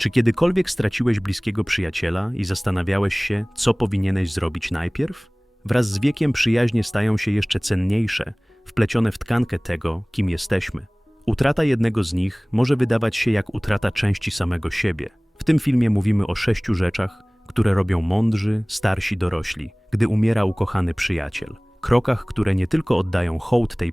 Czy kiedykolwiek straciłeś bliskiego przyjaciela i zastanawiałeś się, co powinieneś zrobić najpierw? Wraz z wiekiem przyjaźnie stają się jeszcze cenniejsze, wplecione w tkankę tego, kim jesteśmy. Utrata jednego z nich może wydawać się jak utrata części samego siebie. W tym filmie mówimy o sześciu rzeczach, które robią mądrzy, starsi dorośli, gdy umiera ukochany przyjaciel. Krokach, które nie tylko oddają hołd tej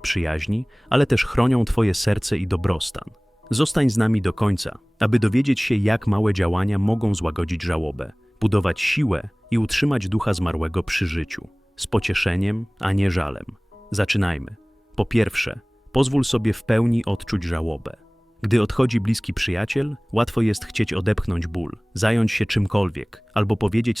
przyjaźni, ale też chronią Twoje serce i dobrostan. Zostań z nami do końca, aby dowiedzieć się, jak małe działania mogą złagodzić żałobę, budować siłę i utrzymać ducha zmarłego przy życiu, z pocieszeniem, a nie żalem. Zaczynajmy. Po pierwsze, pozwól sobie w pełni odczuć żałobę. Gdy odchodzi bliski przyjaciel, łatwo jest chcieć odepchnąć ból, zająć się czymkolwiek, albo powiedzieć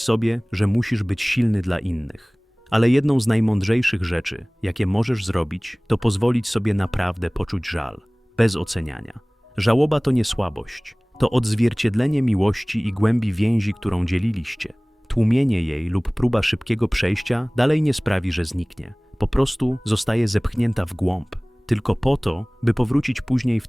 sobie, że musisz być silny dla innych. Ale jedną z najmądrzejszych rzeczy, jakie możesz zrobić, to pozwolić sobie naprawdę poczuć żal, bez oceniania. Żałoba to nie słabość, to odzwierciedlenie miłości i głębi więzi, którą dzieliliście. Tłumienie jej lub próba szybkiego przejścia dalej nie sprawi, że zniknie. Po prostu zostaje zepchnięta w głąb, tylko po to, by powrócić później w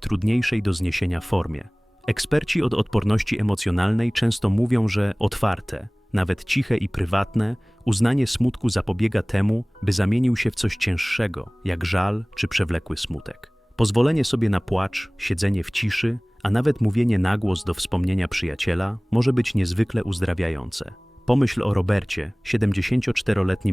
trudniejszej do zniesienia formie. Eksperci od odporności emocjonalnej często mówią, że otwarte, nawet ciche i prywatne, uznanie smutku zapobiega temu, by zamienił się w coś cięższego, jak żal czy przewlekły smutek. Pozwolenie sobie na płacz, siedzenie w ciszy, a nawet mówienie na głos do wspomnienia przyjaciela może być niezwykle uzdrawiające. Pomyśl o Robercie, 74-letnim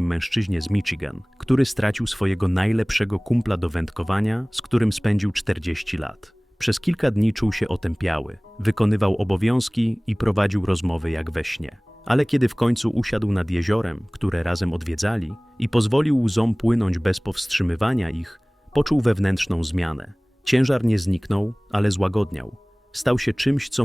mężczyźnie z Michigan, który stracił swojego najlepszego kumpla do wędkowania, z którym spędził 40 lat. Przez kilka dni czuł się otępiały, wykonywał obowiązki i prowadził rozmowy jak we śnie. Ale kiedy w końcu usiadł nad jeziorem, które razem odwiedzali, i pozwolił łzom płynąć bez powstrzymywania ich, poczuł wewnętrzną zmianę. Ciężar nie zniknął, ale złagodniał. Stał się czymś, co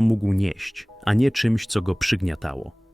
mógł nieść, a nie czymś, co go przygniatało.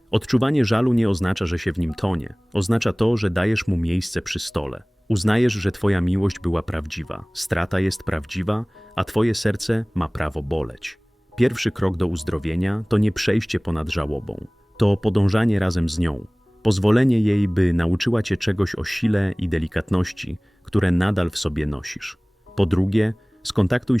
Odczuwanie żalu nie oznacza, że się w nim tonie. Oznacza to, że dajesz mu miejsce przy stole. Uznajesz, że twoja miłość była prawdziwa, strata jest prawdziwa, a twoje serce ma prawo boleć. Pierwszy krok do uzdrowienia to nie przejście ponad żałobą. To podążanie razem z nią. Pozwolenie jej, by nauczyła cię czegoś o sile i delikatności, które nadal w sobie nosisz. Po drugie, skontaktuj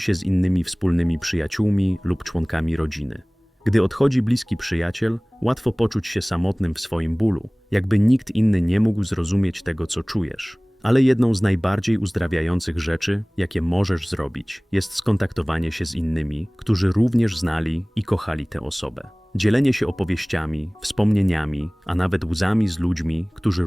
się z innymi wspólnymi przyjaciółmi lub członkami rodziny. Gdy odchodzi bliski przyjaciel, łatwo poczuć się samotnym w swoim bólu, jakby nikt inny nie mógł zrozumieć tego, co czujesz. Ale jedną z najbardziej uzdrawiających rzeczy, jakie możesz zrobić, jest skontaktowanie się z innymi, którzy również znali i kochali tę osobę. Dzielenie się opowieściami, wspomnieniami, a nawet łzami z ludźmi, którzy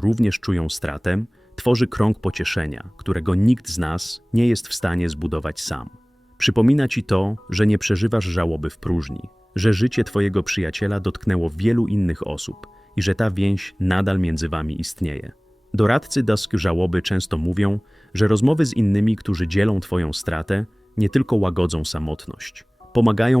również czują stratę, tworzy krąg pocieszenia, którego nikt z nas nie jest w stanie zbudować sam. Przypomina ci to, że nie przeżywasz żałoby w próżni, że życie Twojego przyjaciela dotknęło wielu innych osób i że ta więź nadal między Wami istnieje. Doradcy dask żałoby często mówią, że rozmowy z innymi, którzy dzielą Twoją stratę, nie tylko łagodzą samotność. Pomagają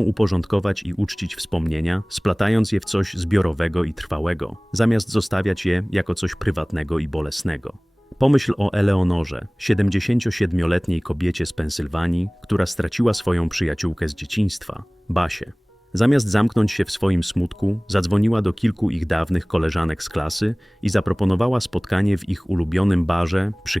uporządkować i uczcić wspomnienia, splatając je w coś zbiorowego i trwałego, zamiast zostawiać je jako coś prywatnego i bolesnego. Pomyśl o Eleonorze, 77-letniej kobiecie z Pensylwanii, która straciła swoją przyjaciółkę z dzieciństwa, Basie. Zamiast zamknąć się w swoim smutku, zadzwoniła do kilku ich dawnych koleżanek z klasy i zaproponowała spotkanie w ich ulubionym barze, przy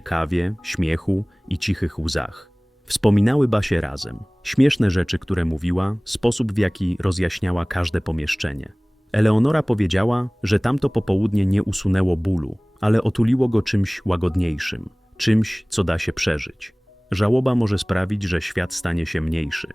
kawie, śmiechu i cichych łzach. Wspominały Basie razem. Śmieszne rzeczy, które mówiła, sposób w jaki rozjaśniała każde pomieszczenie. Eleonora powiedziała, że tamto popołudnie nie usunęło bólu, ale otuliło go czymś łagodniejszym, czymś, co da się przeżyć. Żałoba może sprawić, że świat stanie się mniejszy,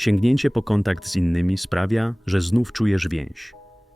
Sięgnięcie po kontakt z innymi sprawia, że znów czujesz więź.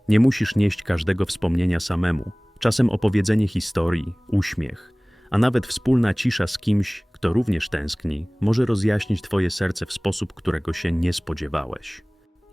Nie musisz nieść każdego wspomnienia samemu. Czasem opowiedzenie historii, uśmiech, a nawet wspólna cisza z kimś, kto również tęskni, może rozjaśnić Twoje serce w sposób, którego się nie spodziewałeś.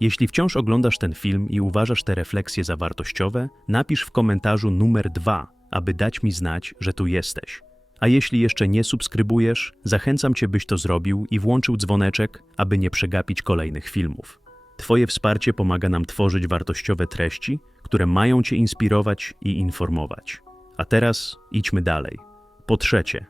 Jeśli wciąż oglądasz ten film i uważasz te refleksje za wartościowe, napisz w komentarzu numer dwa, aby dać mi znać, że tu jesteś. A jeśli jeszcze nie subskrybujesz, zachęcam Cię, byś to zrobił i włączył dzwoneczek, aby nie przegapić kolejnych filmów. Twoje wsparcie pomaga nam tworzyć wartościowe treści, które mają Cię inspirować i informować. A teraz idźmy dalej. Po trzecie,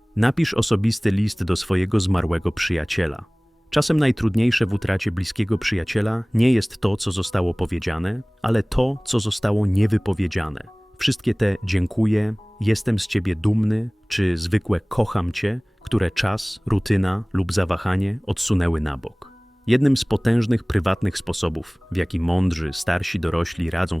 napisz osobisty list do swojego zmarłego przyjaciela. Czasem najtrudniejsze w utracie bliskiego przyjaciela nie jest to, co zostało powiedziane, ale to, co zostało niewypowiedziane. Wszystkie te dziękuję, jestem z ciebie dumny, czy zwykłe kocham cię, które czas, rutyna lub zawahanie odsunęły na bok. Jednym z potężnych prywatnych sposobów, w jaki mądrzy, starsi dorośli radzą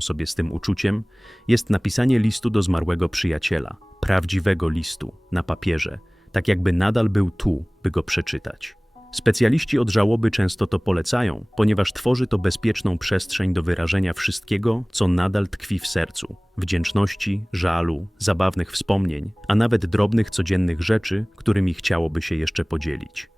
sobie z tym uczuciem, jest napisanie listu do zmarłego przyjaciela, prawdziwego listu, na papierze, tak jakby nadal był tu, by go przeczytać. Specjaliści od żałoby często to polecają, ponieważ tworzy to bezpieczną przestrzeń do wyrażenia wszystkiego, co nadal tkwi w sercu wdzięczności, żalu, zabawnych wspomnień, a nawet drobnych codziennych rzeczy, którymi chciałoby się jeszcze podzielić.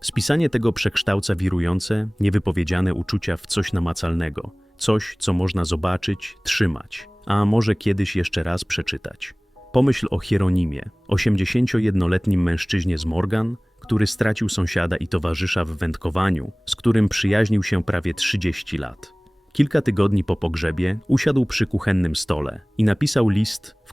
Spisanie tego przekształca wirujące, niewypowiedziane uczucia w coś namacalnego, coś, co można zobaczyć, trzymać, a może kiedyś jeszcze raz przeczytać. Pomyśl o Hieronimie, 81-letnim mężczyźnie z Morgan, który stracił sąsiada i towarzysza w wędkowaniu, z którym przyjaźnił się prawie 30 lat. Kilka tygodni po pogrzebie usiadł przy kuchennym stole i napisał list, w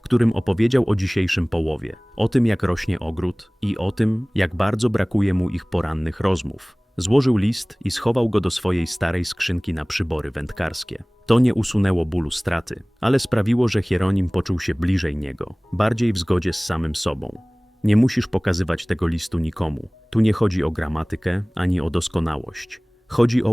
którym opowiedział o dzisiejszym połowie, o tym jak rośnie ogród i o tym, jak bardzo brakuje mu ich porannych rozmów. Złożył list i schował go do swojej starej skrzynki na przybory wędkarskie. To nie usunęło bólu straty, ale sprawiło, że Hieronim poczuł się bliżej niego, bardziej w zgodzie z samym sobą. Nie musisz pokazywać tego listu nikomu. Tu nie chodzi o gramatykę ani o doskonałość. Chodzi o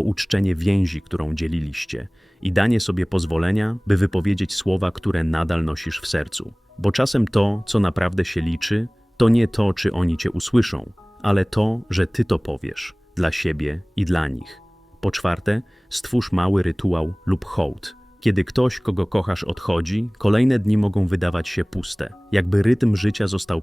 uczczenie więzi, którą dzieliliście i danie sobie pozwolenia, by wypowiedzieć słowa, które nadal nosisz w sercu. Bo czasem to, co naprawdę się liczy, to nie to, czy oni cię usłyszą, ale to, że ty to powiesz dla siebie i dla nich. Po czwarte, stwórz mały rytuał lub hołd. Kiedy ktoś, kogo kochasz, odchodzi, kolejne dni mogą wydawać się puste, jakby rytm życia został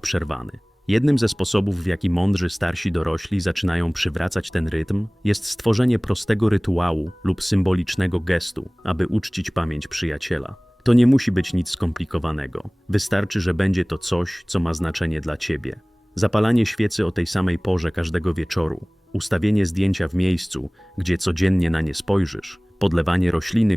przerwany. Jednym ze sposobów, w jaki mądrzy starsi dorośli zaczynają przywracać ten rytm, jest stworzenie prostego rytuału lub symbolicznego gestu, aby uczcić pamięć przyjaciela. To nie musi być nic skomplikowanego. Wystarczy, że będzie to coś, co ma znaczenie dla ciebie. Zapalanie świecy o tej samej porze każdego wieczoru, ustawienie zdjęcia w miejscu, gdzie codziennie na nie spojrzysz, podlewanie rośliny,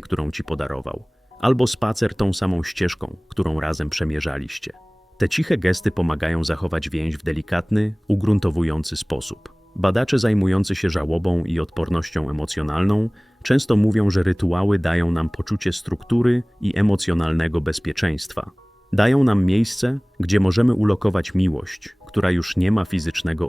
którą ci podarował, albo spacer tą samą ścieżką, którą razem przemierzaliście. Te ciche gesty pomagają zachować więź w delikatny, ugruntowujący sposób. Badacze zajmujący się żałobą i odpornością emocjonalną często mówią, że rytuały dają nam poczucie struktury i emocjonalnego bezpieczeństwa. Dają nam miejsce, gdzie możemy ulokować miłość, która już nie ma fizycznego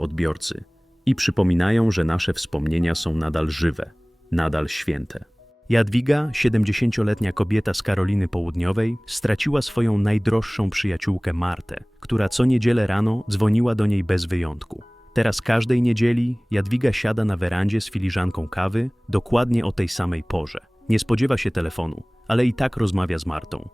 odbiorcy, i przypominają, że nasze wspomnienia są nadal żywe, nadal święte. Jadwiga, 70-letnia kobieta z Karoliny Południowej, straciła swoją najdroższą przyjaciółkę Martę, która co niedzielę rano dzwoniła do niej bez wyjątku. Teraz każdej niedzieli Jadwiga siada na werandzie z filiżanką kawy dokładnie o tej samej porze. Nie spodziewa się telefonu, ale i tak rozmawia z Martą.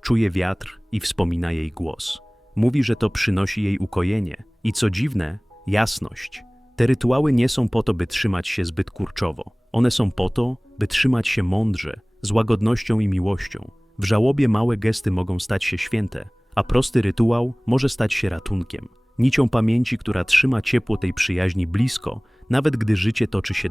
Czuje wiatr i wspomina jej głos. Mówi, że to przynosi jej ukojenie i co dziwne, jasność. Te rytuały nie są po to, by trzymać się zbyt kurczowo. One są po to, by trzymać się mądrze, z łagodnością i miłością. W żałobie małe gesty mogą stać się święte, a prosty rytuał może stać się ratunkiem, nicią pamięci, która trzyma ciepło tej przyjaźni blisko, nawet gdy życie toczy się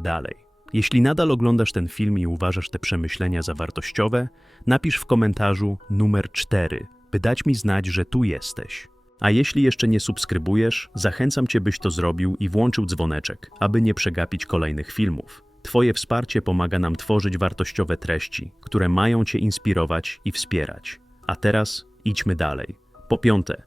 dalej. Jeśli nadal oglądasz ten film i uważasz te przemyślenia za wartościowe, napisz w komentarzu numer 4, by dać mi znać, że tu jesteś. A jeśli jeszcze nie subskrybujesz, zachęcam Cię, byś to zrobił i włączył dzwoneczek, aby nie przegapić kolejnych filmów. Twoje wsparcie pomaga nam tworzyć wartościowe treści, które mają Cię inspirować i wspierać. A teraz idźmy dalej. Po piąte,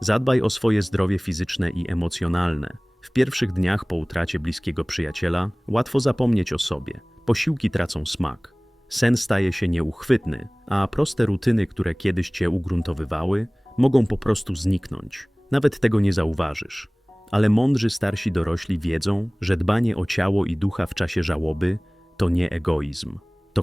zadbaj o swoje zdrowie fizyczne i emocjonalne. W pierwszych dniach po utracie bliskiego przyjaciela łatwo zapomnieć o sobie. Posiłki tracą smak. Sen staje się nieuchwytny, a proste rutyny, które kiedyś Cię ugruntowywały, mogą po prostu zniknąć. Nawet tego nie zauważysz ale mądrzy starsi dorośli wiedzą, że dbanie o ciało i ducha w czasie żałoby to nie egoizm, to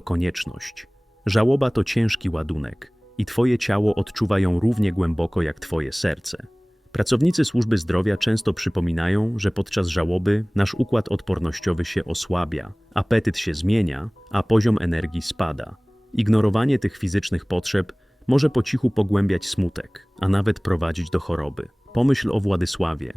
konieczność. Żałoba to ciężki ładunek i Twoje ciało odczuwa ją równie głęboko jak Twoje serce. Pracownicy służby zdrowia często przypominają, że podczas żałoby nasz układ odpornościowy się osłabia, apetyt się zmienia, a poziom energii spada. Ignorowanie tych fizycznych potrzeb może po cichu pogłębiać smutek, a nawet prowadzić do choroby. Pomyśl o Władysławie,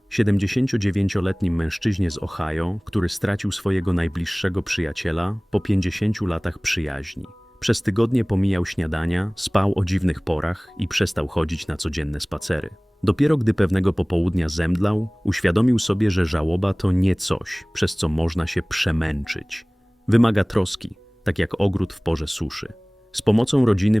79-letnim mężczyźnie z Ohio, który stracił swojego najbliższego przyjaciela po 50 latach przyjaźni. Przez tygodnie pomijał śniadania, spał o dziwnych porach i przestał chodzić na codzienne spacery. Dopiero gdy pewnego popołudnia zemdlał, uświadomił sobie, że żałoba to nie coś, przez co można się przemęczyć. Wymaga troski, tak jak ogród w porze suszy. Z pomocą rodziny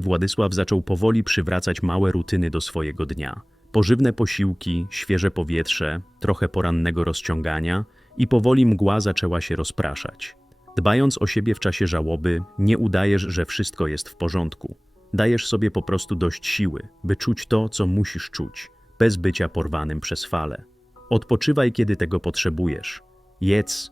Władysław zaczął powoli przywracać małe rutyny do swojego dnia – Pożywne posiłki, świeże powietrze, trochę porannego rozciągania i powoli mgła zaczęła się rozpraszać. Dbając o siebie w czasie żałoby, nie udajesz, że wszystko jest w porządku. Dajesz sobie po prostu dość siły, by czuć to, co musisz czuć, bez bycia porwanym przez fale. Odpoczywaj, kiedy tego potrzebujesz. Jedz,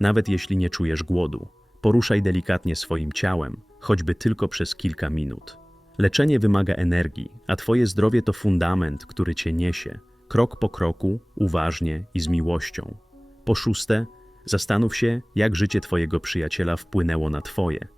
nawet jeśli nie czujesz głodu. Poruszaj delikatnie swoim ciałem, choćby tylko przez kilka minut. Leczenie wymaga energii, a Twoje zdrowie to fundament, który Cię niesie, krok po kroku, uważnie i z miłością. Po szóste, zastanów się, jak życie Twojego przyjaciela wpłynęło na Twoje.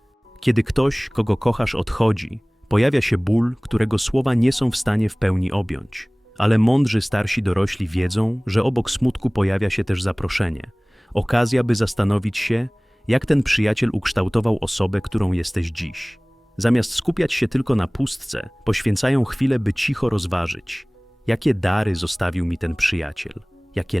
Kiedy ktoś, kogo kochasz, odchodzi, pojawia się ból, którego słowa nie są w stanie w pełni objąć. Ale mądrzy starsi dorośli wiedzą, że obok smutku pojawia się też zaproszenie. Okazja, by zastanowić się, jak ten przyjaciel ukształtował osobę, którą jesteś dziś. Zamiast skupiać się tylko na pustce, poświęcają chwilę, by cicho rozważyć, jakie dary zostawił mi ten przyjaciel, jakie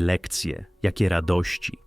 lekcje, jakie radości,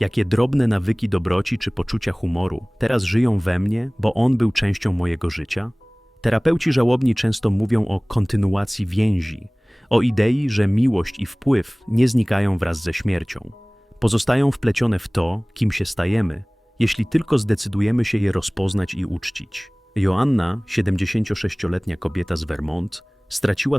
jakie drobne nawyki dobroci czy poczucia humoru teraz żyją we mnie, bo on był częścią mojego życia. Terapeuci żałobni często mówią o kontynuacji więzi, o idei, że miłość i wpływ nie znikają wraz ze śmiercią. Pozostają wplecione w to, kim się stajemy, jeśli tylko zdecydujemy się je rozpoznać i uczcić. Joanna, 76-letnia kobieta z Vermont, straciła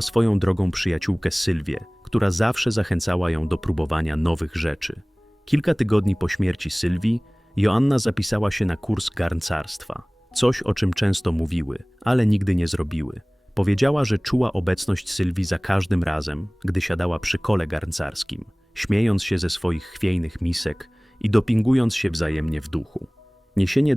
swoją drogą przyjaciółkę Sylwię, która zawsze zachęcała ją do próbowania nowych rzeczy. Kilka tygodni po śmierci Sylwii, Joanna zapisała się na kurs garncarstwa. Coś, o czym często mówiły, ale nigdy nie zrobiły. Powiedziała, że czuła obecność Sylwii za każdym razem, gdy siadała przy kole garncarskim, śmiejąc się ze swoich chwiejnych misek i dopingując się wzajemnie w duchu. Niesienie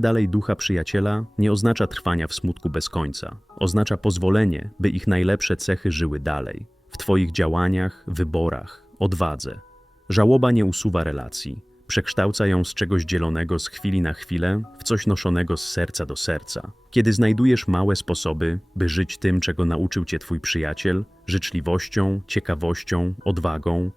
dalej ducha przyjaciela nie oznacza trwania w smutku bez końca. Oznacza pozwolenie, by ich najlepsze cechy żyły dalej. W Twoich działaniach, wyborach, odwadze. Żałoba nie usuwa relacji. Przekształca ją z czegoś dzielonego z chwili na chwilę w coś noszonego z serca do serca. Kiedy znajdujesz małe sposoby, by żyć tym, czego nauczył Cię Twój przyjaciel, życzliwością, ciekawością, odwagą,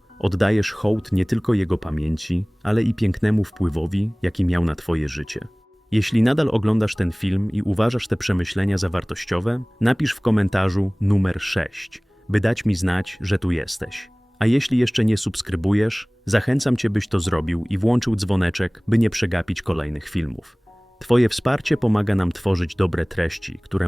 Oddajesz hołd nie tylko jego pamięci, ale i pięknemu wpływowi, jaki miał na Twoje życie. Jeśli nadal oglądasz ten film i uważasz te przemyślenia za wartościowe, napisz w komentarzu numer 6, by dać mi znać, że tu jesteś. A jeśli jeszcze nie subskrybujesz, zachęcam Cię, byś to zrobił i włączył dzwoneczek, by nie przegapić kolejnych filmów. Twoje wsparcie pomaga nam tworzyć dobre treści, które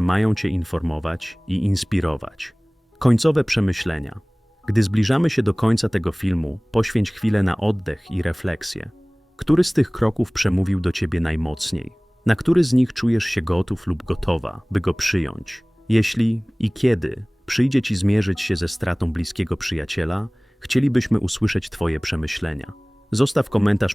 mają Cię informować i inspirować. Końcowe przemyślenia. Gdy zbliżamy się do końca tego filmu, poświęć chwilę na oddech i refleksję. Który z tych kroków przemówił do ciebie najmocniej? Na który z nich czujesz się gotów lub gotowa, by go przyjąć? Jeśli i kiedy przyjdzie ci zmierzyć się ze stratą bliskiego przyjaciela, chcielibyśmy usłyszeć Twoje przemyślenia. Zostaw komentarz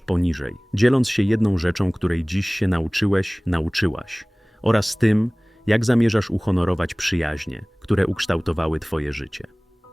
poniżej, dzieląc się jedną rzeczą, której dziś się nauczyłeś, nauczyłaś, oraz tym, jak zamierzasz uhonorować przyjaźnie, które ukształtowały Twoje życie.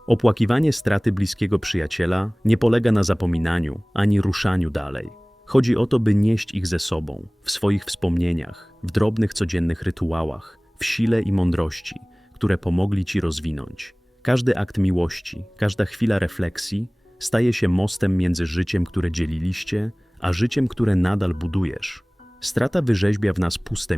Opłakiwanie straty bliskiego przyjaciela nie polega na zapominaniu ani ruszaniu dalej. Chodzi o to, by nieść ich ze sobą, w swoich wspomnieniach, w drobnych codziennych rytuałach, w sile i mądrości, które pomogli ci rozwinąć. Każdy akt miłości, każda chwila refleksji staje się mostem między życiem, które dzieliliście, a życiem, które nadal budujesz. Strata wyrzeźbia w nas puste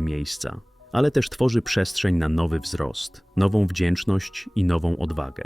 miejsca, ale też tworzy przestrzeń na nowy wzrost, nową wdzięczność i nową odwagę.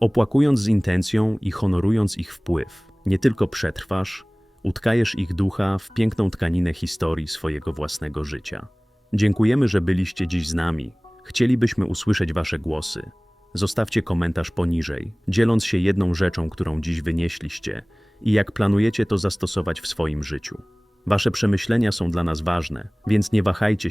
Opłakując z intencją i honorując ich wpływ, nie tylko przetrwasz, utkajesz ich ducha w piękną tkaninę historii swojego własnego życia. Dziękujemy, że byliście dziś z nami. Chcielibyśmy usłyszeć Wasze głosy. Zostawcie komentarz poniżej, dzieląc się jedną rzeczą, którą dziś wynieśliście i jak planujecie to zastosować w swoim życiu. Wasze przemyślenia są dla nas ważne, więc nie wahajcie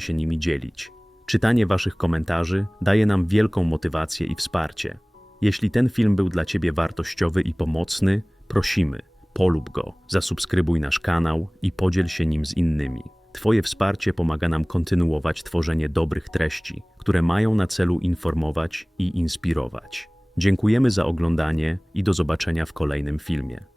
się nimi dzielić. Czytanie Waszych komentarzy daje nam wielką motywację i wsparcie. Jeśli ten film był dla Ciebie wartościowy i pomocny, prosimy, polub go, zasubskrybuj nasz kanał i podziel się nim z innymi. Twoje wsparcie pomaga nam kontynuować tworzenie dobrych treści, które mają na celu informować i inspirować. Dziękujemy za oglądanie i do zobaczenia w kolejnym filmie.